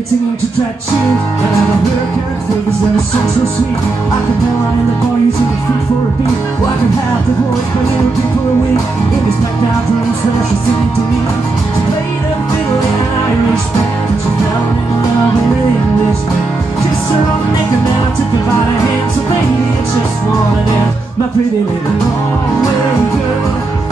Singing to track shoes And I have a hurricane flavors and a song so sweet. I can tell I'm in the bar using the feet for a beat. Well I can have the voice but it would be for a week. In this packed out room so she's singing to me. She played a fiddle in an Irish band She fell in love with an Englishman Kissed her on the neck and then I took her by the hand. So baby it's just one of them. My pretty little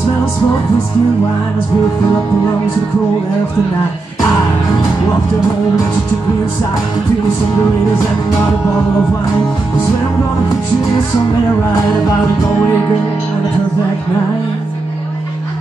smell, smoke, whiskey and wine As we fill up the lungs with the cold air night I walked her home and she took me inside Feeling some burritos and another bottle of wine. I swear I'm gonna put you in to write About a Galway girl and a perfect night.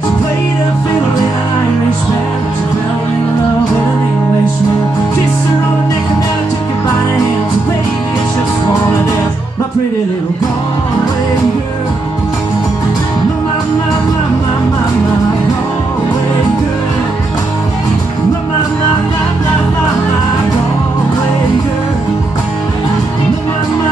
She played a fiddle in an Irish band She fell in love with an English Englishman Kissed her on the neck and then I took her by the hand. So baby, it's just one of them. My pretty little Galway